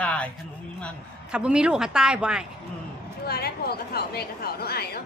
ตายขนมมีมันถ้าบ่มีลูกหาตายบ่อ้ายอืม ชื่อว่าได้พอกระเถาแม่กระเถาเนาะอายเนาะ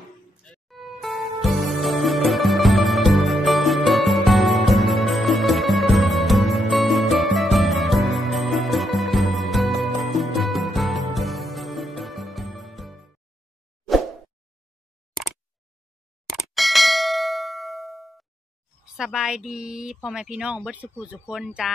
สบายดีพ่อแม่พี่น้องเบิดสุขุสุคนจ้า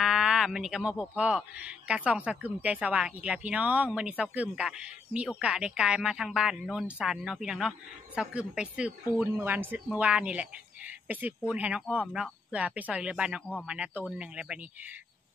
มื้อนี้ก็มาพบพ่อกะส่องสะกึมใจสว่างอีกแล้วพี่น้องมื้อนี้เซากึมกะมีโอกาสได้กายมาทางบ้านนนสันเนาะพี่น้องเนาะเซากึมไปซื้อปูนเมื่อวันเมื่อวานนี่แหละ ไปซื้อปูนให้น้องอ้อมเนาะเพื่อไปซอยเรือบ้านน้องอ้อมมานะต้นหนึ่งแล้วบัดนี้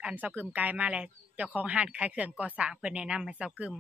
อันเซากึมกายมาแล้วเจ้าของห้านขายเครื่องก่อสร้างเพิ่นแนะนำให้เซากึม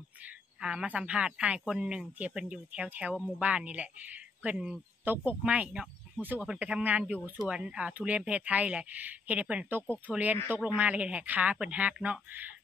อ่ามาสัมภาษณ์อ้ายคนหนึ่งที่เพิ่นอยู่แถวแถวหมู่บ้านนี่แหละ เพิ่นตกกกไม้เนาะ รู้สึกว่าเพิ่นไปทำงานอยู่สวนอ่าทุเรียนประเทศไทยแหละเฮ็ดให้เพิ่นตกกกทุเรียนตกลงมาแล้วเฮ็ดให้ขาเพิ่นหักเนาะ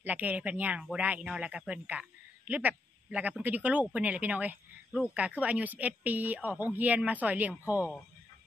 แล้วก็เฮ็ดให้เพิ่นย่างบ่ได้เนาะแล้วก็เพิ่นกะ หรือแบบแล้วก็เพิ่นก็อยู่กับลูกเพิ่นนี่แหละพี่น้องเอ้ยลูกก็คือว่าอายุ11 ปีออกโรงเรียนมาซอยเลี้ยงพ่อ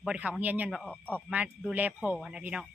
บ่ได้เข้าโรงเรียนยันว่าออกออกมาดูแลพ่อนะพี่น้อง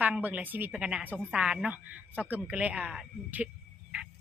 ฟังเบิ่งแล้วชีวิตเพิ่นก็น่าสงสารเนาะซอกกึมก็เลยอ่า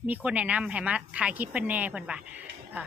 มีคนแนะนำให้มาถ่ายคลิปเพิ่นแน่เพิ่นว่า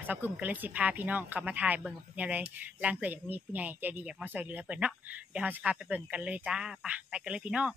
เสากึ่มก็เลยสิพาพี่น้องเข้ามาถ่ายเบิ่งว่าเป็นยังไงล่างเสืออยากมีผู้ใหญ่ใจดีอยากมาช่วยเหลือเปิ่นเนาะเดี๋ยวเราจะพาไปเบิ่งกันเลยจ้าไปไปกันเลยพี่น้อง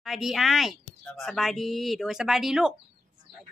สบายดีอ้ายสบายดีโดยสบายดีลูก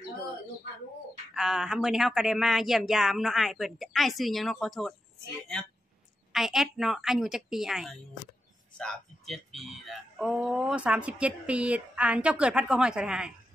เออลูกมาลูกอ่าทำมื้อนี้เฮาก็ได้มาเยี่ยมยามเนาะอ้ายเพิ่นอ้ายชื่อหยังเนาะขอโทษซีแอฟอ้ายแอดเนาะอายุจักปีอ้ายอายุสามสิบเจ็ดปีนะโอ้37 ปีอ่านเจ้าเกิดพัดก็ห้อยเท่าไหร่อ้ายนี่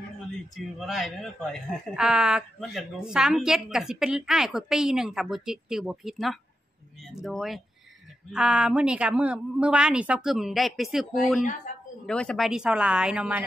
มันรีจือก็ได้เด้อคอยอ่ามันอยากลง37ก็สิเป็นอ้ายข่อยปีหนึงถ้าบ่จิจือบ่ผิดเนาะแม่นโดย อ่ามื้อนี้ก็มื้อมื้อวานนี่เซากึ่มได้ไปซื้อปูน โดยสบายดีเซาหลายเนาะมา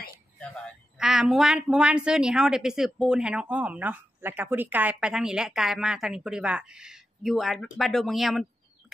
สบายดีอ่าเมื่อวานเมื่อวานซื้อนี่เฮาได้ไปซื้อปูนให้น้องอ้อมเนาะแล้วก็ผู้ที่กายไปทางนี้และกายมาทางนี้ผู้ที่ว่าอยู่อ่าบ้านโดมบางเงี้ยมัน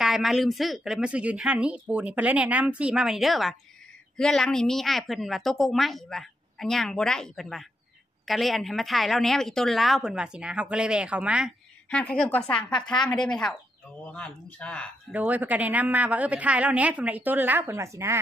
กายมาลืมซื้อก็เลยมาซื้ออยืนหันนี่ปูนนี่เพิ่นเลยแนะนำสิมาวันนี้เด้อว่าเพื่อนหลังนี่มีอ้ายเพิ่นว่าโตะโกกไม้ว่า อันย่างบ่ได้เพิ่นว่าก็เลยอันให้มาถ่ายแล้วแหน่ว่าอีต้นลาวเพิ่นว่าสินะเฮาก็เลยแวะเข้ามาห้านขายเครื่องก่อสร้างภาคทางให้ได้ไหมเฒ่าโอ้ห้านลุงชาโดยเพิ่นก็แนะนำมาว่าเออไปถ่ายแล้วแหน่เพิ่นว่าอีต้นลาวเพิ่นว่าสินะ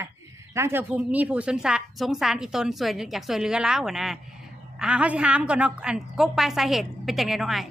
ลังเธอผู้มีผู้สงสารสงสารอีต้นสวยอยากสวยเหลือลาวหันนะอ่าเฮาสิถามก่อนเนาะอันกกปลายสาเหตุเป็นจังไดน้องอ้าย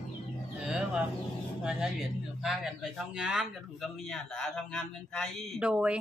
เออว่าว่าใช้เหรียญเดี๋ยวพากันไปทำงานกันถูกกับเมียหลาทำงานเมืองไทยโดย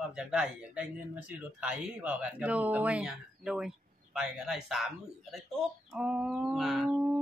ความอยากได้อยากได้เงินมาซื้อรถไถบอกกันกับโดลูกกับย เมียโดย ไปก็ได้สามมื้อก็ได้โต๊ะอ๋อมา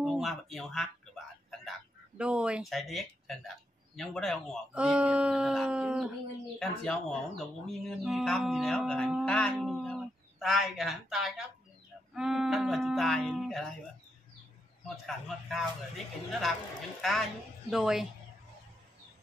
ลงมาแบบเอียวฮักกับบาททางดังโดย ใช้เด็กทางดังยังบ่ได้เอาออกเอด็กอมีเงินมีกันเสียเอาออกมันก็บ่มีเงินมีคำอยู่แล้วก็ให้มันตายอยู่นี่แล้วตายก็ให้มันตายครับอืมท่านว่าสิตายนี่ก็ได้ว่าฮอดขันฮอดข้าวก็เด็กก็อยู่ระดับยังตายอยู่โดย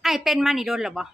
อ้ายเป็นมานี่โดนหรอบ่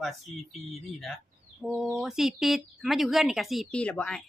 ว่า4ปีนี่นะ โอ้สี่ปี มาอยู่เพื่อนนี่ก็สี่ปีแล้วบ่อ้าย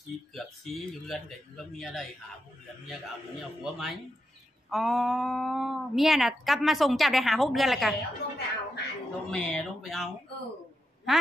สีเกือบสีอยู่เรือนก็อยู่กับเมียได้หาผู้เรือนเมียก็เอาเมียหัวไหมอ๋อ เมียน่ะกลับมาส่งเจ้าได้หาหกเดือนแล้วกันลงไปเอาหาลงแม่ลงไปเอาเออฮะ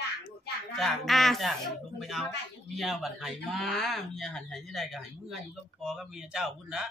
จ้างลูกจ้างจ้างอ่าจ้างลงไปเอาเมียบัดให้มาเมียหันให้ที่ใดก็ให้เมื่ออยู่กับพ่อกับเมียเจ้าพุ่นนะ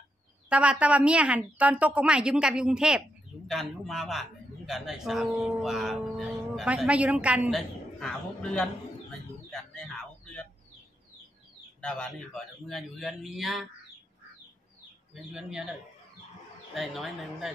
แต่ว่าแต่ว่าเมียหันตอนตกกงใหม่ยุ่งกับอยู่กรุงเทพอยู่กันอยู่มาบ้านอยู่ กันได้โอ้สามปีกว่าได้อยู่กันมาได้มาอยู่นํกัน ได้หาหกเดือน มาอยู่กันได้หาหกเดือนดาบานี่ก่อนเมื่ออยู่เรือนเมียเรือนเรือนเมียได้ได้น้อยหนึงได้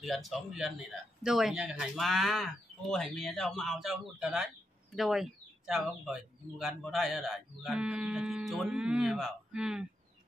เดือนสองเดือนนี่แหละโดยเมียก็ให้มาโอ้ให้เมียเจ้ามาเอาเจ้ารูดก็ได้โดย เจ้าก็บ่อยอยู่กันบ่ได้แล้วล่ะอยู่กันก็มีแต่ที่จนอืมเมียเปล่าอืม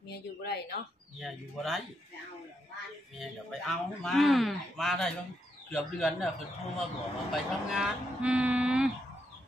เมียอยู่บ่ได้เนาะเมียอยู่บ่ได้ไปเอาหลังบ้านเมียก็ไปเอามาอืมมาได้ก็ เกือบเดือนน่ะเพิ่นโทรมาบอกว่าไปทำงาน อืม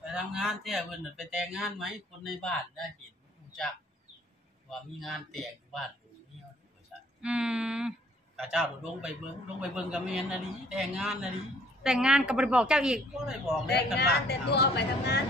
ไปทำงานแต่เพิ่นน่ะไปแต่งงานไหมคนในบ้านได้เห็นรู้จัก ว่ามีงานแต่งอยู่บ้านหลังนี้ว่าซั่นอืมข้าเจ้าลงไปเบิ่งลงไปเบิ่งกับเมียน่ะดิแต่งงานน่ะดิแต่งงานกับบริบอกเจ้าอีก บ่ได้บอกแต่งกันงาบ้านแต่ตัวเอาไปทำงาน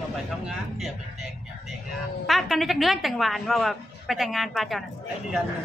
ก็ไปทำงานแต่ไปแต่งอยากแต่งงานป้ากันได้จักเดือนแต่งหวานว่าว่าไปแต่งงานป้าเจ้าน่ะได้เดือนหนึง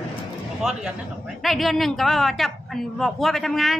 พอเดือนนั้นออกไปได้เดือนหนึ่งก็ว่าจับอันบอกผัวไปทำงาน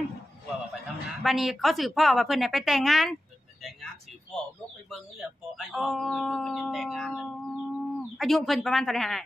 ว่าว่าไปทำงานบัดนี้เขาสืบพ่อว่าเพิ่นน่ะไปแต่งงานเพิ่นไปแต่งงานสื่อพ่อลงไปเบิ่งนี่แหละพ่อไอ้น้องลงไปเบิ่งก็จะแต่งงานน่ะอายุเพิ่นประมาณเท่าไหร่ฮะ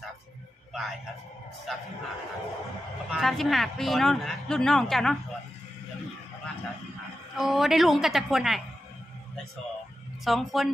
สามสิบปลายครับสามสิบห้าครับประมาณสามสิบห้าปีเนาะรุ่นน้องเจ้าเนาะตอนเดี๋ยวนี้ประมาณสามสิบห้าโอ้ได้ลุงกับจักคนไอ้ได้สองสองคน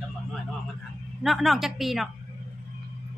จำหมอนน้อยน้องมันหันเนาะน้องจักปีเนาะ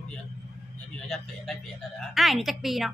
เดี๋ยวเดี๋ยวเดี๋ยวจะเปะได้เปะแล้วนะอ้ายนี่จักปีเนาะ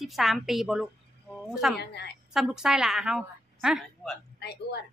สิบสาม13ปีบ่ลูกโอ้ซื้ซ้ำอยังไงซ้ำลูกชายหล่ะเฮา ฮะ นายอ้วนนายอ้วน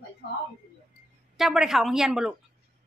ไว้ท้องเจ้าบ่ได้เข้าโรงเรียนบ่ลูก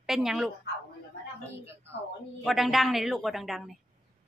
เป็นหยังลูกเขาเลยมาดำนี่กับเขานี่บ่ดังๆนี่ลูกบ่ดังๆนี่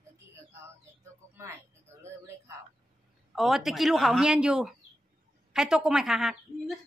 ตะกี้กับเขาแต่ตัวก็ไม่แล้วก็เลยไม่ได้เขาโอ้ตะกี้ลูกเขาโรงเรียนอยู่ให้ตกก็ไม่ขาหัก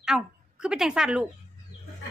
เอ้าคือเป็นจังซั่นลูก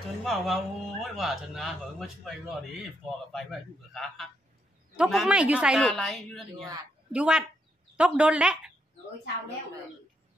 จนว่าว่าโอ้ยว่าชนะบอกว่าช่วยรอดีพอกับไปไว้ลูกกับขาหักตกก็ไม่อยู่ไสลูกน้ำตาไหลอยู่นั่นดูเนี่ยว่าอยู่วัด ตกโดนแล้วโอ้ยเช้าแล้วเลย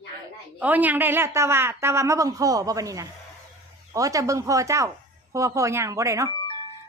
ยายได้โอ้ยังได้แล้วแต่ว่าแต่ว่ามาเบิ่งพ่อบ่บัดนี้นะโอ้จะเบิ่งพ่อเจ้าเพราะว่าพ่อย่างบ่ได้เนาะ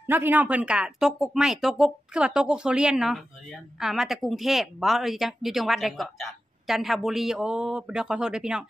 เนาะพี่น้องเพิ่นกะตกกกไม้ตกกกคือว่าตกกกโซเลียนเนาะเรียนอ่ามาแต่กรุงเทพบ่เอออยู่จังอยู่จังหวัดใดก็จัดจันทบุรีโอ้เดี๋ยวขอโทษด้วยพี่น้อง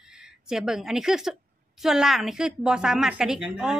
เสียเบิ่งอันนี้คือส่วนส่วนล่างนี่คือบ่สามารถกระดิกโอ้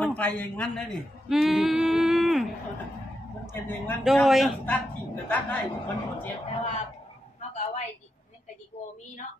มันไปเองมันได้นี่อืมมันเป็นเองมันโดยตัดถิ่นตัดได้มันอยู่เจ็บแต่ว่า เขาก็เอาไว้นี่ก็ดีกว่ามีเนาะ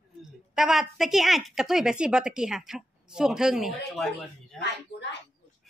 แต่ว่าตะกี้อ้ายกระตุ้ยแบบสิบ่ตะกี้ฮะทั้งช่วงเทิงนี่ ช่วยบ่ดีนะไปกูได้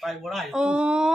ไปบ่ได้โอ้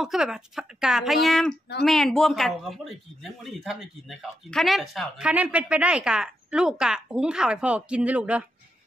คือแบบว่ากะพยายามแม่นบวมกัน เขาก็บ่ได้กินนะบ่ได้ท่านได้กินนะเขากินคะแนนแต่เช้าคะแนนเป็นไปได้กะ ลูกกะหุงข้าวให้พ่อกินเด้อลูกเด้อ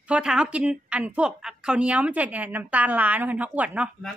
เพอถ้าเขากินอันพวกข้าวเหนียวมันจะเนี่ยน้ำตาลหลายเนาะเห็นเขาอ้วนเนาะ นั้น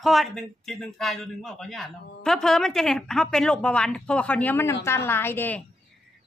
เพราะว่าทีนึงทีนึงทายตัวนึงว่าเขาญาติเนาะเพอเพอๆมันจะเห็นเขาเป็นโรคเบาหวานเพราะว่าข้าวเหนียวมันน้ำตาลหลายเด้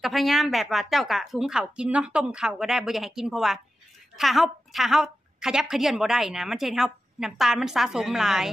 ก็พยายามแบบว่าเจ้ากะถุงข้าวกินเนาะต้มข้าวก็ได้บ่อยากให้กินเพราะว่าถ้าเขาถ้าเขาขยับขยื่นบ่ได้นะมันจะเห็นเขาน้ำตาลมันสะสมหลาย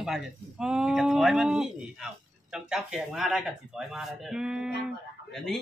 อ๋อจะถอยมานี้นี่เอาจังจับแขกมาได้กับสิถอยมาได้เด้ออืมเดี๋ยวนี้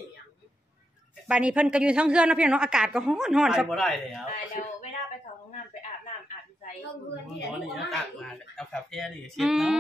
บัดนี้เพิ่นก็อยู่ทั้งเฮือนเนาะพี่น้องเนาะอากาศก็ร้อนร้อนไปสับบ่ได้แล้วตายแล้วเวลาไปเข้าห้องน้ำไปอาบน้ำอาบใจเพื่อนที่หมอนี่ไหนตักมาเอาคาเฟ่นี่เสีอืยเนาะ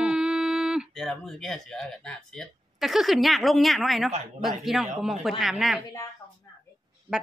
มเดี๋ยวละมือแก้เสือกับหน้าเสีย ก็คือขึ้นยากลงยากเนาะไอ้เนาะเบิ่งพี่น้องก็มองเพิ่นอาบน้ำ เวลาเข้าห้องน้ำเด้บัด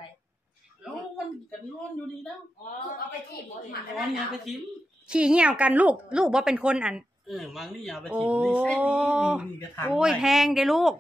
แล้วมันกันนอนอยู่นี่แล้วอ๋อเอาไปที่หมดหมักนอนนี่ไปทิ้งขี้เหี่ยวกันลูกลูกบ่เป็นคนอัน เออมังนี่เอาไปทิ้งนี่ใช่นี่นี่กระถางโอ้ยแพงเด้ลูก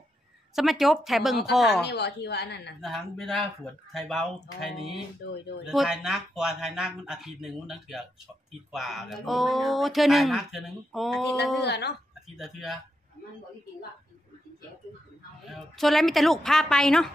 สมาจบแถเบิ่งพ่อนี่บ่ที่ว่าอันนั้นน่ะกระถางไม่ได้ขวดไทยเบาไทยนี้โดยโดย หรือไทยนักกว่าไทยนักมันอาทิตย์หนึ่งมันนักเถื่ออาทิตย์กว่าแล้วโอ้เธอหนึ่งไทยนักเถื่อหนึ่งโอ้อาทิตย์ละเทื่อเนาะอาทิตย์ละเถื่อมันบ่ได้กินว่า กินเสียงกินเฮาแล้วส่วนอะไรมีแต่ลูกพาไปเนาะ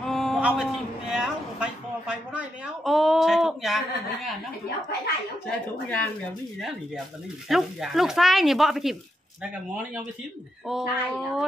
โอ้เอาไปทิ้งแล้วไฟพอไฟบ่ได้แล้วโอ้ใช้ทุกอย่างเลยงานนะเดี๋ยวไปได้แล้วใช้ทุกอย่างแบบนี้นะนี่แบบนี้ลูกลูกชายนี่บ่เอาไปทิ่มแล้วกับหมอนี่เอาไปทิ้งโอ้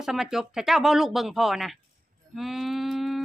สมาจบแต่เจ้าบ่ลูกเบิ่งพ่อนะอื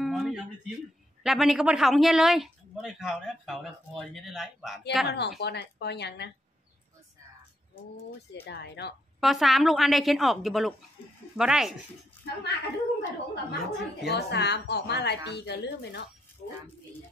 หมอมนี่เอาไปทิ้งแล้ววันนี้ก็บ่ได้เข้าโรงเรียนเลยบ่ได้ข่าวแล้วข่าวแล้วพอยังได้ไลฟ์บาทเที่ยวมันของปอน่ะปอหยังนะโอ้เสียดายเนาะปสามลูกอันใดเขียนออกอยู่บ่ลูกบ่ได้ ทั้งมากระดุมกระดุมกับเมาปสามออกมาหลายปีก็ลืมไปเนาะ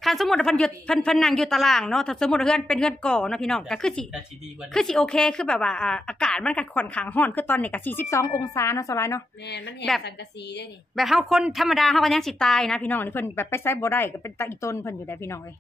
คันสมมุติว่าเพิ่นหยุดเพิ่นเพิ่นนั่งอยู่ตารางเนาะถ้าสมมุติว่าเฮือนเป็นเฮือนก่อเนาะพี่น้องก็คือสิก็สิดีกว่าคือสิโอเคคือแบบว่าอ่าอากาศมันก็ค่อนข้างร้อนคือตอนนี้ก็42 องศาเนาะสลายเนาะ แม่นมันแหแบบสังกะสีได้นี่แบบเฮาคนธรรมดาเฮาก็ยังสิตายนะพี่น้องนี่เพิ่นแบบไปไสบ่ได้ก็เป็นตาอีตนเพิ่นอยู่ได้พี่น้องเอ้ย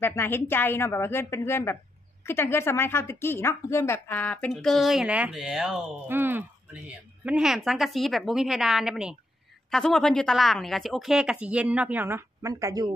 แบบน่าเห็นใจเนาะแบบว่าเพื่อนเป็นเพื่อนแบบ คือจังเพื่อนสมัยข้าวตะกี้เนาะเพื่อนแบบอ่าเป็นเกยนั่นแหละแล้ว อืม มันเห็นมันแหมสังกะสีแบบบ่มีเพดานได้ปะนี่ถ้าสมมติเพิ่นอยู่ตารางนี่ก็สิโอเคก็สิเย็นเนาะพี่น้องเนาะมันก็อยู่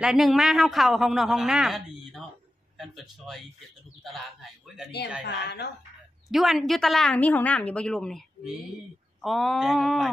และหนึ่งมาเฮาเข้าห้องนอนห้องน้ำดีเนาะการเปิดซอยเขียนตะลุมตารางให้โอ้ยก็ดีแอมใจฟ้าเนาะอยู่อันอยู่ตารางมีห้องน้ำอยู่บ่อยู่รุมนี่มี อ๋อ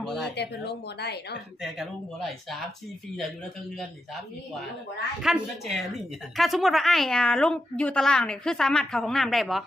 มีแต่เพิ่นลงบ่ได้เนาะแต่กับลุงบัวไหลสามสี่ปีแล้วอยู่ในเทิงเรือนนี่สามปีกว่าลงบ่ได้คันอยู่ในแจนี่ถ้าสมมุติว่าอ้ายอ่าลงอยู่ตารางนี่คือสามารถเข้าห้องน้ำได้บ่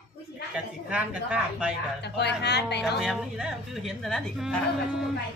กะสิข้านกะข้าไปกะจะคอยคานไปกะเนาะแมมนี่แหละคือเห็นแต่นั้นอีกข้าง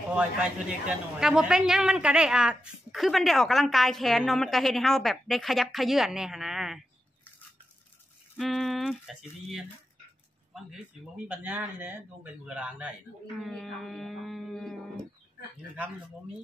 คอยไปตัวเด็กกันหน่อยก็บ่เป็นหยังมันก็ได้อ่าคือมันได้ออกกำลังกายแขนเนาะมันก็เฮ็ดให้เฮาแบบได้ขยับขยื่นเนี่ยหั่นนะอืมกะสิดีนะ มันคือสิว่ามีปัญญานี่แหละลงเป็นมือรางได้นะอืมนี่ทำแล้วบ่มี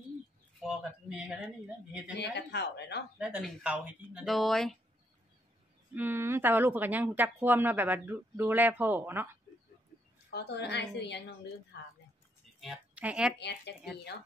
พอกับแม่กันแล้วนี่นะเฮ็ดจังแม่ได๋กระเฒ่าเลยเนาะได้แต่หนึ่งเขาให้กินนั่นโดย อืมแต่ว่าลูกเพิ่นก็ยังรู้จักความเนาะแบบว่าดูดูแลพ่อเนาะขอโทษนะอ้ายชื่อหยังน้องลืมถามเลยแอดไอแอด แอดจักปีเนาะ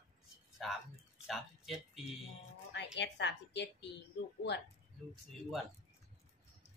สามสามสิบเจ็ดปีอ๋อไอแอด37ปีลูกอ้วนลูกซื้ออ้วนเ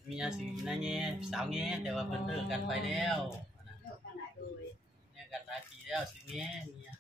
มียซื้อนาแง่สาวแง่แต่ว่าเพิ่นเลิกกันไปแล้วนะโดยเลิกกันหลายปีแล้วซื้อแง่เมีย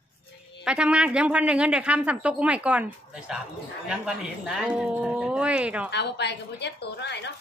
ไปทำงานยังพันได้เงินได้คำสำตกกูใหม่ก่อน ได้สามลูกยังวันเห็นนะโอ้ยเนาะเอาบ่ไปก็บ่เจ็บตัวเท่าไหร่เนาะ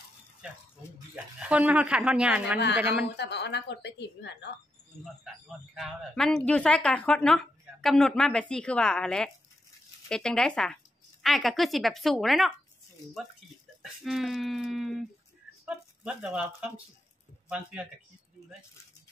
จ้ะผมดีอย่างนะคนมันขาดทอนยานมันแต่แต่มัมันนแต่เอาอนาคตไปถิ่มอยู่หันเนาะมันก็ตัดงอนข้าวแล้วมันอยู่ไซกับคดเนาะกำหนดมาแบบสี่คือว่าอะไรเป็นจังได้สะอ้ายก็คือสิแบบสู่แล้วเนาะสู่วัดขีดอะอืม วัดวัดแต่ว่าความสุขบางเทื่อก็คิดอยู่ได้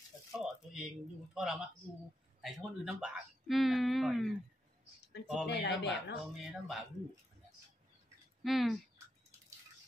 แต่ท่อตัวเองอยู่ทรมานอยู่ไหนคนอื่นลำบากอืมมันพ่คิอดได้แม่หลายแบลำบากบเนาะพ่อแม่ลำบากลูกอืม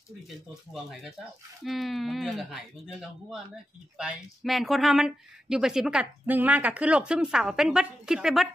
ผู้ที่เป็นตัวทวงให้กับเจ้าอืบางมเทื่อก็ให้บางเทื่อก็หัวนะคิดไป แม่นคนเฮามันอยู่ไปสิมันก็หนึ่งมากก็คือโรคซึมเศร้าเป็นเบิดคิดไปเบิด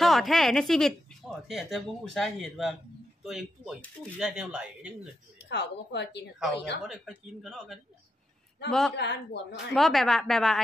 ท้อแท้ในชีวิตพ่อแท้แต่บ่รู้สาเหตุว่า ตัวเองป่วยตุ้ยได้แนวไหลยังเหนื่อยอยู่อะเขาก็บ่ควรกินทั้งเขาตัวอีกก็เนาะบ่ได้ค่อยกินก็เนาะกันนี่นอกบ่จากร้านบวมเนาะบ่แบบว่าแบบว่าไอ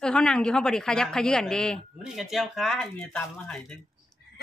เออเฮานั่งอยู่เฮาบ่ได้ขยับขยื่นเด้มื้อนี้ก็แจ้วค้าให้แม่ตำมาให้จัง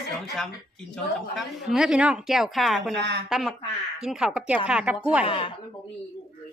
สองช้ำกินสองช้ำครั้งเมื่อพี่น้องแก้วข่าเพิ่นว่าตำมักกินข้าวกับแก้วข่ากับกล้วย มันบ่มีอยู่เลย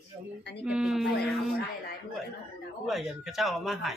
อันนี้ก็เป็นกล้วยเอาบ่ได้หลายด้วยเนาะ กล้วยยันเขาเจ้าเอามาให้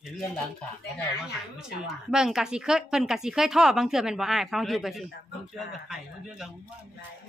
เห็นเรื่องร้านขาเขาเจ้าเอามาให้ไม่ชื่อน่ะเบิ่งก็สิเคยเพิ่นก็สิเคยท้อบางเทื่อแม่นบ่อ้ายเพราะเฮาอยู่ไปสิบางเชื่อก็ให้บางเชื่อก็ว่า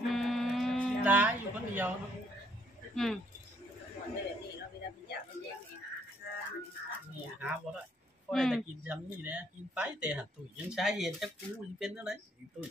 อืมร้ายอยู่คนเดียวเนาะอืมแบบนี้เนาะเวลาเป็นอยากเป็นแยกนี่หานี่หาบ่ได้เพราะได้แต่กินซ้ำนี่แหละกินไปแต่หันตุ้ยยังใช้เย็นจักกูสิเป็นอะไรตุ้ย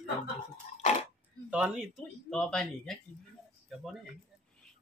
ตอนนี้ตุ้ยต่อไปนี่แค่กินไม่ได้ก็บ่ได้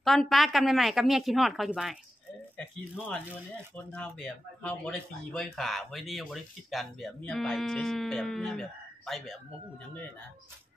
ตอนป้ากันใหม่ๆกับเมียคิดฮอดเขาอยู่บ่าย เออก็คิดฮอดอยู่เนี่ยคนเฮาแบบเฮาบ่ได้ตีบ่ได้ขาบ่ได้เดียวบ่ได้คิดกันแบบเมียไปเฉยๆแบบเมียแบบไปแบบบ่ฮู้หยังเลยนะ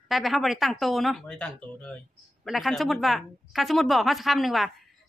แต่ไปเฮาบ่ได้ตั้งโตเนาะบ่ได้ตั้งตัวเลยเวลาคันสมมุติว่าคันสมมุติบอกเฮาสักคำหนึงว่า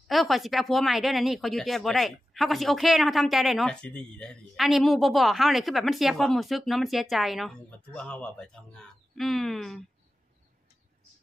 เออขอยสิไปเอาผัวใหม่เด้อนั่นนี่ขอยอยู่ด้วยบ่ได้เฮาก็สิโอเคเนาะเฮาทำใจได้เนาะก็สิดีได้ดีอันนี้หมู่บ่บอกเฮาเลยคือแบบมันเสียความรู้สึกเนาะมันเสียใจเนาะหมู่ก็ตัวเฮาว่าไปทำงาน อืม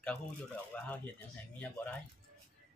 ก็ฮู้อยู่ดอกว่าเฮาเฮ็ดหยังให้เมียบ่ได้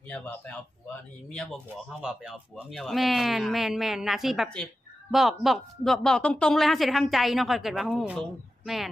เมียว่าไปเอาผัวนี่เมียบ่บอกเฮาว่าไปเอาผัวเมียว่าไปแม่นทำงาแม่นแม่นน่าสิแบบเจ็บบอกบอกบอกบอกตรงๆเลยเฮาสิได้ทำใจเนาะค่อยเกิดว่าฮู้ตรงแม่น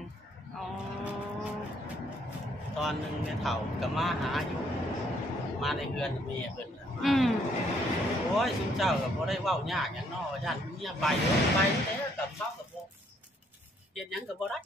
อ๋อตอนหนึงแม่เฒ่าก็มาหาอยู่ มาในเฮือนแม่เพิ่นน่ะอืมโอ้ยซุมเจ้าก็บ่ได้เว้ายากหยังเนาะย่านเมียไปเด้อไปแล้วกับเฮาก็บ่เฮ็ดหยังก็บ่ได้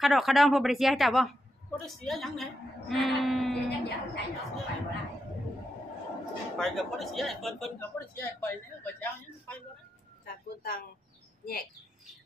ขะดอกขะดองพอบ่ได้เสียให้เจ้าบ่ บ่ได้เสียหยังแหน่อืมยังอยากใช้เนาะไปบ่ได้ไปก็บ่ได้เสียให้เพิ่นเพิ่นก็บ่ได้เสียให้ไปแล้วก็จะเอาหยังไปบ่ได้ต่างคนต่างแยก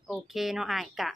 โอเคเนาะอ้ายกะ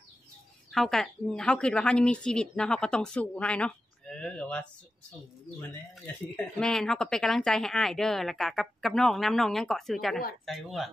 เฮาก็เฮาคิดว่าเฮายังมีชีวิตเนาะเฮาก็ต้องสู้เนาะอ้ายเนาะเออก็ว่าสู้สู้อยู่หั่นแหละอย่างนี้แม่นเฮาก็เป็นกำลังใจให้อ้ายเด้อแล้วก็กับกับน้องน้ำน้องยังเกาะซื้อเจ้านะใจอ้วน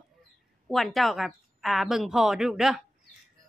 อ้วนเจ้ากับอ่าเบิ่งพ่อเด้อลูกเด้อ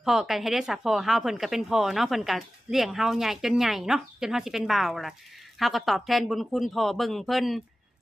พ่อกันให้ได้สะพ่อเฮาเพิ่นก็เป็นพ่อเนาะเพิ่นก็เลี้ยงเฮาใหญ่จนใหญ่เนาะจนเฮาสิเป็นบ่าวล่ะเฮาก็ตอบแทนบุญคุณพ่อเบิ่งเพิ่น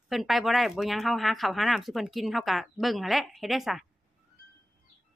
เพิ่นไปบ่ได้บ่ยังเฮาหาข้าวหาน้ำสิเพิ่นกินเฮาก็เบิ่งหั่นแหละให้ได้ซะ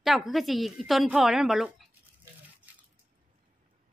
เจ้าก็คือสิอีต้นพ่อแล้วม่นบ่ลูก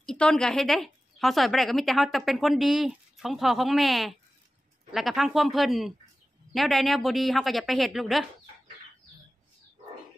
อีต้นก็เฮ็ดเด้เฮาซอยบ่ได้ก็มีแต่เฮาต้องเป็นคนดีของพ่อของแม่ แล้วก็พังความเพิ่นแนวใดแนวบ่ดีเฮาก็อย่าไปเฮ็ดลูกเด้อ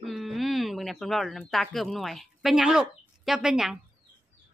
อืมมึงเนี่ยเพิ่นเว่าแล้วน้ำตาเกิ่มหน่วย เป็นหยังลูกเจะเป็นหยัง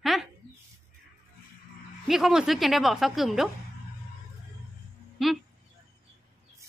ฮะมีความรู้สึกจังได้บอกเซากึ่มดูหึ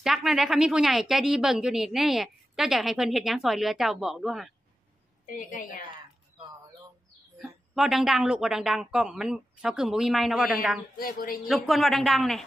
จักนั่นแหละค่ะมีผู้ใหญ่ใจดีเบิ่งอยู่นี่แน่เจ้าอยากให้เพิ่นเฮ็ดหยังซอยเหลือเจ้าบอกด้วยค่ะจะยังไงอะเว้าดังๆลูกเว้าดังๆกล้องมันเซากึ่มบ่มีไม้นะเว้าดังเอ้ยบ่ได้ยินๆรบกวนเว้าดังๆแหน่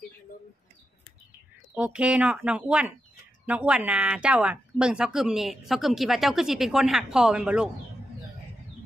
ติดลม โอเคเนาะน้องอ้วน น้องอ้วนนะเจ้าอะเบิ่งเซากึ่มนี่เซากึ่มคิดว่าเจ้าคือสิเป็นคนหักพ่อแม่นบ่ลูก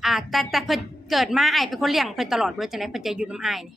อ่า แต่แต่เพิ่นเกิดมาอ้ายเป็นคนเลี้ยงเพิ่นตลอดเลยจังได๋เพิ่นจะอยู่นำอ้ายนี่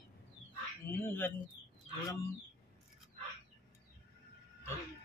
อืมเงินอยู่นำ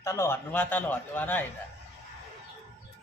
ตลอดว่าตลอดว่าได้แต่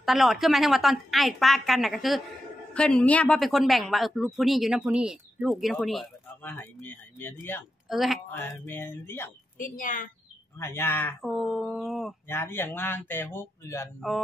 ตลอดคือหมายถึงว่าตอนอ้ายป้ากันน่ะก็คือ เพิ่นเมียบ่เป็นคนแบ่งว่าเออลูกผู้นี้อยู่นำผู้นี้ลูกอยู่นำผู้นี้เอามาให้เมียให้เมียเลี้ยงเออให้ เอาให้เมียเลี้ยง ติดยา เอาให้ยาโอ้ยาเลี้ยงมาตั้งแต่หกเดือนโอ้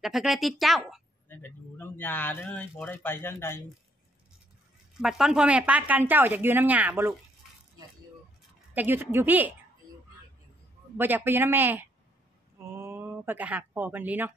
แล้วเพิ่นก็เลยติดเจ้า ได้ไปดูน้ำยาเลยบ่ได้ไปจังใดบัดตอนพ่อแม่ป้ากันเจ้าอยากอยู่น้ำหญ้าบ่ลูกอยากอยู่อยากอยู่อยู่พี่อยู่พี่บ่อยากไปอยู่น้ำแม่โอ้เพิ่นก็หักพ่อเพิ่นลีเนาะ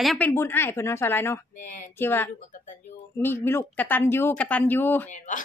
ก็ยังเป็นบุญอ้ายเพิ่นเนาะสลายเนาะ แม่ที่ว่าลูกกับตันยูมีมีลูกกตัญญูกตัญญูแม่นว่า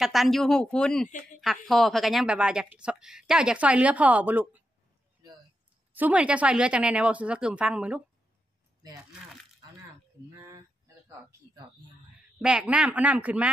กตัญญูหูคุณหักพ่อเพิ่นก็ยังแบบว่าอยากเจ้าอยากซอยเหลือพ่อบ่ลูกเลยซุมื้อนี้จะซอยเหลือจังได๋ไหนเว้าสู่สักกึมฟังมึงดูแบบน้ำเอาน้ำขึ้นมาแล้วก็ตอกขี่ตอกเหี่ยวแบกน้ำเอาน้ำขึ้นมา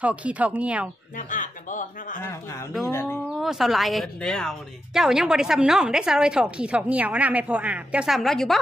ถอกขี้ถอกเหี่ยวน้ำอาบนะบ่น้ำอาบอ้าวน้ำกินอ้าวโดนี่แหละนี่สาวหลายเอ้ยเพิ่นได้เอานี่เจ้ายังบ่ได้ซ้ำน้องได้สาวไอ้ถอกขี้ถอกเหี่ยวอะนะแม่พออาบเจ้าซ้ำเราอยู่บ่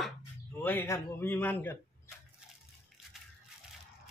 โอ้ยคันบ่มีมันก็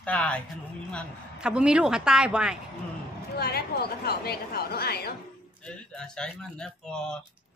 ตายคันบ่มีมันถ้าบ่มีลูกหาตายบ่อ้ายอืมคือว่าได้พอกระเถาแม่กระเถาน้องไอ้ายเนาะเออก็อาศัยมันแล้วพอ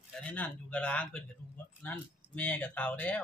แต่ในนั่นอยู่กับล้างเพิ่นก็ดูว่านั่นแม่ก็เฒ่าแล้ว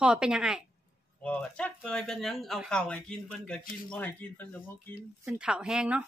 พ่อเป็นหยังอ้ายพอก็จักเคยเป็นหยังเอาข้าวให้กินเพิ่นก็กินบ่ให้กินเพิ่นก็บ่กินเพิ่นเฒ่าแห้งเนาะ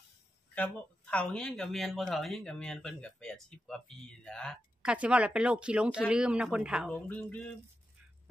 ครับบ่เฒ่าแฮงก็แม่นบ่เฒ่าแฮงก็แม่นเพิ่นก็80กว่าปีแล้วค่ะสิว่าแล้วเป็นโรคขี้หลงขี้ลืมนะคนเฒ่าหลงลืมลื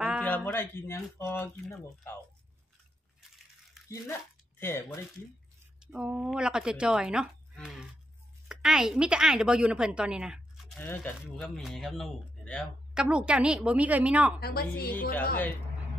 มป้าบางเทื่อบ่ได้กินหยังพอกินแล้วบ่เข้ากินละแท้บ่ได้กิน โอ้แล้วก็จะจ่อยเนาะอืมอ้ายมีแต่อ้ายเดี๋ยวบ่อยู่ในเพิ่นตอนนี้นะเออก็อยู่กับแม่กับลูกนี่แหล้วกับลูกเจ้านี่บ่มีเอ้ยมีน้องทั้งเบิดสี่คนก็เนาะเลย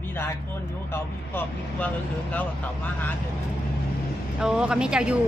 มีหลายคนอยู่เขามีครอบมีครัวเอิ้งๆเขาก็เข้ามาหาเพิ่นโอ้ก็มีเจ้าอยู่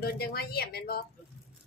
โดนๆจังว่าเยี่ยมแม่นบ่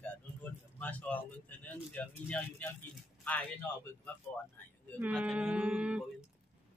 ก็โดนๆก็มาชองเบิ่งเทื่อนึงเดี๋ยวมีแนวอยู่แนวกินอ้ายไว้นอกเพิ่นก็มาป้อนให้ เออมาเทื่อนึงบ่เป็น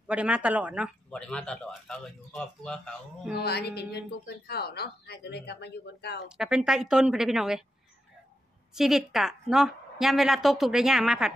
บ่ได้มาตลอดเนาะ บ่ได้มาตลอดเขาก็อยู่ครอบครัวเขาอื เพมราะว่าอันนี้เป็นเงินกู้เงินเข้าเนาะไอ้ายก็เลยกลับมาอยู่บนเก่าก็เป็นตาอีต้นเพิ่นเด้อพี่น้องเอ้ยชีวิตกะเนาะยามเวลาตกทุกข์ได้ยากมาผัด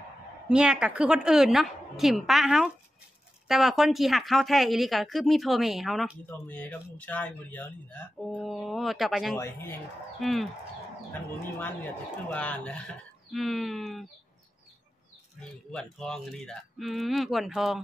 เมียก็คือคนอื่นเนาะถิ่มป้าเฮาแต่ว่าคนที่หักเฮาแท้อีหลีก็คือมีพ่อแม่เฮาเนาะมีตัวแม่กับลูกชายคนเดียวนี่นะโอ้เจ้าก็ยัง สวยแห้งอืมท่านบ่มีมันเนี่ยจะคือวานนะอืม นี่อ้วนทองอันนี่ล่ะอืมอ้วนทอง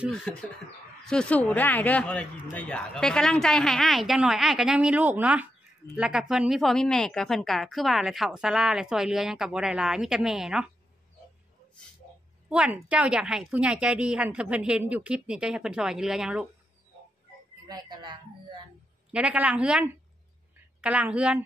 ซึ่งสู้ๆเด้ออ้ายเด้อเขาได้กินได้อยาก เป็นกำลังใจให้อ้ายอย่างหน่อยอ้ายก็ยังมีลูกเนาะแล้วก็เพิ่นมีพ่อมีแม่ก็เพิ่นก็คือว่าแหละเฒ่าสลาและซอยเรือหยังกับบ่ได้หลายมีแต่แม่เนาะอ้วนเจ้าอยากให้ผู้ใหญ่ใจดีคันเพิ่นเห็นอยู่คลิปนี่เจ้าอยากให้เพิ่นซอยเรือหยังลูกไรกำลังเฮือนอยากได้กำลังเฮือนกำลังเฮือน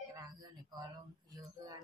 กำลังเฮือนในพอลงเยอะเฮือน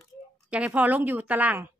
อยากให้พ่อลงอยู่ตารางเห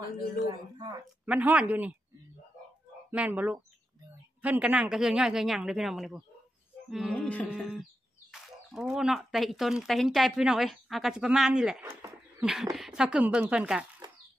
มือนทอดเรือนทอดมันฮ้อนอยู่นี่ อืมแม่นบ่ลูกเลยเพิ่นก็นั่งกระเฮือนย่อยเฮือนหยังเด้อพี่น้องบ่ได้พูอืมโอ้เนาะแต่อีตนแต่เห็นใจพี่น้องเอ้ยอาก็สิประมาณนี้แหละ เซากึมเบิ่งเพิ่นก็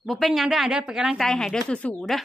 บ่เป็นหยังเด้ออ้ายเด้อเป็นกำลังใจให้เด้อสู้ๆเด้อ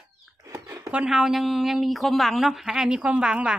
คนเฮายังยังมีความหวังเนาะให้อ้ายมีความหวังว่า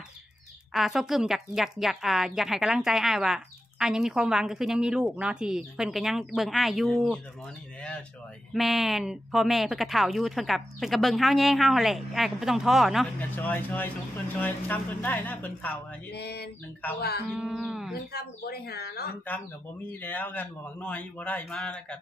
อ่าเซากึมอยากอยากอยากอ่าอยากให้กำลังใจอ้ายว่า อ้ายยังมีความหวังก็คือยังมีลูกเนาะที่เพิ่นก็ยังเบิ่งอ้ายอยู่มีแต่หมอนี่แล้วช่วยแม่นพ่อแม่เพิ่นก็เฒ่าอยู่เพิ่นก็เพิ่นก็เบิ่งเฮาแย่งเฮาหั่นแหละอ้ายก็บ่ต้องท้อเนาะเพิ่นก็ช่วยช่วยชุบเพิ่นช่วยทำเพิ่นได้นะเพิ่นเฒ่าอายุแม่นหนึ่งเพคำราะว่าอืมเงินคำก็บ่ได้หาเนาะเงินคำก็บ่มีแล้วกันบ่หวังน้อยบ่ได้มาแล้วก็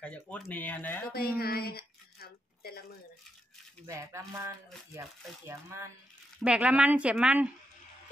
ก็อยากอดแน่แล้วก็ไปหายังไงทำแต่ละมื้อน่ะแบกน้ำมันไปเสียบไปเสียบมันแบกละมันเสียบมัน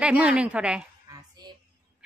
ได้มือหนึ่งเท่าใดหาซิบ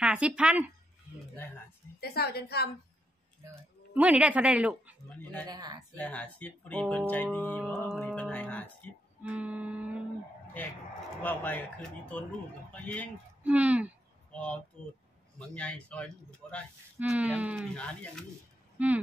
ห้าสิบพันอืมได้หาสิแต่เช้าจนค่ำเลยมือนี้ได้เท่าใดลูก มันนี่ไม่ได้ได้หาซิได้บหาสิบพอดีเพิ่นใจดีบ่มันนี่เพิ่นให้หาสิบอืมแอกว่าไปก็คืออีต้นลูกก็พอเองอืมพอตูดเหมืองใหญ่ซอยลูกก็บ่ได้อืเลี้ยงมสิหาเลี้ยงลูกอืม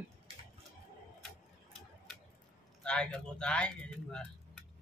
ตายก็บ่ตายก็ยังว่า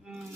อืม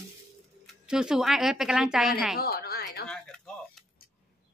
สู้ๆไอ้ายเอ้ยเป็นกำลังใจให้ พ่อเนาะอ้ายเนาะ หน้าก็ก็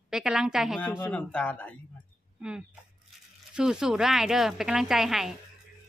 เป็นกำลังใจให้มาสู้ก็น้ำตาไหลมาๆอืมสู้ๆด้วยอ้ายเด้อเป็นกำลังใจให้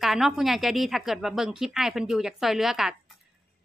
การนอกผู้ใหญ่ใจดีถ้าเกิดว่าเบิ่งคลิปอ้ายเพิ่นอยู่อยากซอยเรือกัด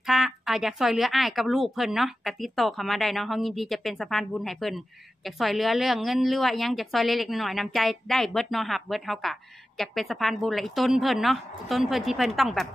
ถ้าอ่าอยากซอยเรืออ้ายกับลูกเพิ่นเนาะก็ติดต่อเข้ามาได้เนาะเฮายินดีจะเป็นสะพานบุญให้เพิ่นอยากซอยเรือเรื่องเงินหรือว่าอิหยังอยากซอยเล็กๆน้อยๆนำใจได้เบิดเนาะหับเบิดเฮากะ อยากเป็นสะพานบุญและอีต้นเพิ่นเนาะอีต้นเพิ่นที่เพิ่นต้องแบบ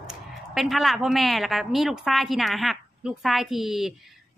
เป็นภาระพ่อแม่แล้วก็มีลูกชายที่น่าหัก ลูกชายที่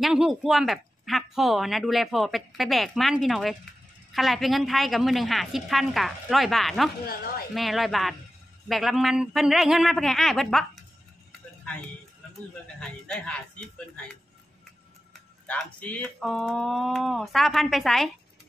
ยังหูความแบบ หักพ่อนะดูแลพ่อไปไปแบกมันพี่น้องเอ้ยขลายเป็นเงินไทยกับมือหนึ่งหาสิบพันกะร้อยบาทเนาะมื้อละร้อยแม่ร้อยบาท แบกลำมันเพิ่นได้เงินมาเพิ่นให้อ้ายเบิดบ่เพิ่นให้แล้วมือเพิ่นก็ให้ได้หาสิบเพิ่นให้สามสิบอ๋อสาพันไปใส่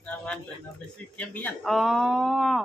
แล้ววันเพิ่นเอาไปซื้อเก็บเมียนอ๋อ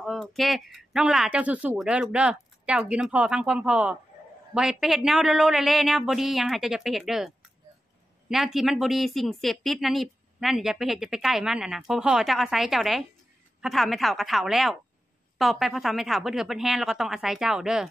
เออโอเค น้องหลาเจ้าสู้ๆเด้อลูกเด้อเจ้าอยู่น้ำพอฟังความพอบ่ให้ไปเฮ็ดแนวโลโลเล่ๆแนวบ่ดีหยังให้เจ้าอย่าไปเฮ็ดเด้อ แนวที่มันบ่ดีสิ่งเสพติดนั่นนี่นั่นอย่าไปเฮ็ดอย่าไปใกล้มันน่ะนะพอพอเจ้าอาศัยเจ้าได้พระเฒ่าไม่เฒ่าก็เฒ่าแล้ว ต่อไปพระเฒ่าไม่เฒ่าเบิ่เถือเบิ่แห้งแล้วก็ต้องอาศัยเจ้าเด้อ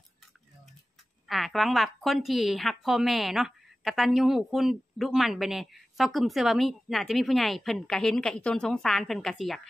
อ่าหวังว่าคนที่หักพ่อแม่เนาะกตัญญูหูคุณดุมันไปเนี่ยซอกึมเสือว่ามีน่าจะมีผู้ใหญ่เพิ่นก็เห็นกับอีตนสงสารเพิ่นก็สิอยาก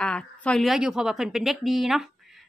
อ่าซอยเหลืออยู่เพราะว่าเพิ่นเป็นเด็กดีเนาะ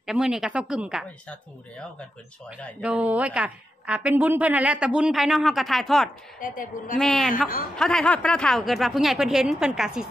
แต่มื้อนี้ก็ซอกึมก็โอ้ยสาธุแล้วกันเพิ่นช่วยได้ โดยก็ อ่าเป็นบุญเพิ่นนั่นแหละแต่บุญภายนอกเฮาก็ถ่ายทอด แต่แต่บุญวาสนาแม่นเฮาเนาะเฮาถ่ายทอดไปแล้วเฒ่าเกิดว่าผู้ใหญ่เพิ่นเห็นเพิ่นก็สิ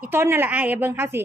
อีต้นนั่นแหละอ้ายเบิ่งเฮาสิ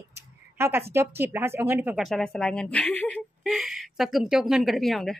เฮาก็สิจบคลิปแล้วเฮาสิเอาเงินให้เพิ่นก่อนสลายสลายเงินก่อนเซากึมจกเงินก่อนเด้อพี่น้องเด้อ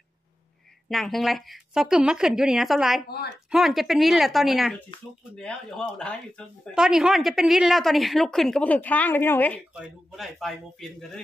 นั่งเทิงไรเซากึมมาขึ้นอยู่นี่นะเซาลายฮอดฮ้อนจะเป็นวินแล้วตอนนี้นะเดี๋ยวสิซุกคุณแล้วอย่าห้องได้อยู่ต้นเลยตอนนี้ฮ้อนจะเป็นวินแล้วตอนนี้ลุกขึ้นก็บ่ถึกทางเลยพี่น้องเอ้ย คอยลุกบ่ได้ไฟโมเป็นก็ได้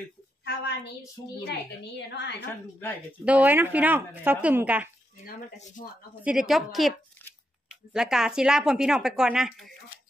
ถ้าว่านี้นี้ได้ก็นี้เนาะอ้ายฉัเนาะ นลุกได้ก็สิโดยเนาะพี่น้องเซากึมกะ นี่เนาะมันก็สิฮอดเนาะสิได้จบคลิปแล้วก็สิลาพ่อพี่น้องไปก่อนนะ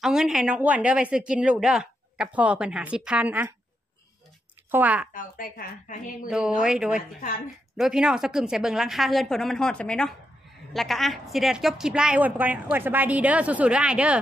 เอาเงินให้น้องอ้วนเด้อไปซื้อกินลูกเด้อ กับพ่อเพิ่นหา10,000อะ เพราะว่า เต่าได้ค่ะค่าแห้งมือโดยโดย สิพัน โดยพี่น้องสกึมใส่เบิ่งหลังคาเฮือนเพิ่นว่ามันฮอดสมัยเนาะ แล้วก็อะสิได้จบคลิปไล่อ้วนไปก่อนอ้วนสบายดีเด้อ สู้ๆเด้ออ้ายเด้อ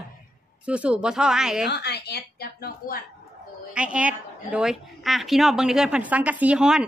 สู้ๆบ่ท้ออ้ายเอ้ยเนาะ IS กับน้องอ้วนโดยไอแอด โดย อะ พี่น้องเบิ่งในเฮือนเพิ่นสังกะสีฮ้อน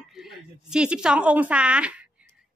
42 องศา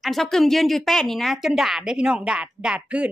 อันเสกึมยืนอยู่แป้นนี่นะจนดาดได้พี่น้องดาดดาดพื้น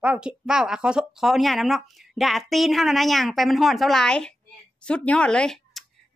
เว้าเว้าอะขอขออนุญาตนำเนาะดาดตีนเท่านั้นนะย่างไปมันฮ้อนเท่าหลายสุดยอดเลย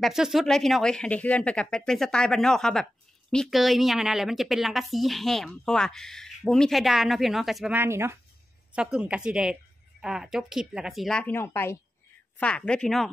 แบบสุดๆเลยพี่น้องเอ้ยเด็กเฮือนเพิ่นก็เป็นเป็นสไตล์บ้านนอกเขาแบบ มีเกยมียังอันนั้นแหละมันจะเป็นลังกะสีแหมเพราะว่าบ่มีเพดานเนาะพี่น้องก็สิประมาณนี้เนาะซอกกึ่มกะสิได้อ่าจบคลิปแล้วก็สิลาพี่น้องไป ฝากด้วยพี่น้อง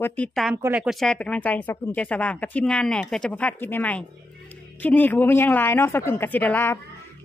กดติดตามกดไลค์กดแชร์เป็นกำลังใจให้ซอกกึ่มใจสว่างกับทีมงานแน่เพื่อจะบ่พลาดคลิปใหม่ๆ คลิปนี้ก็บ่มียังไลายเนาะสกุมกับสิดาลา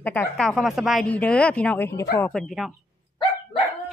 แล้วก็กล่าวเข้ามาสบายดีเด้อพี่น้องเอ้ยเดี๋ยวพอเพิ่นพี่น้อง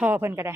พอเพิ่นก็ได้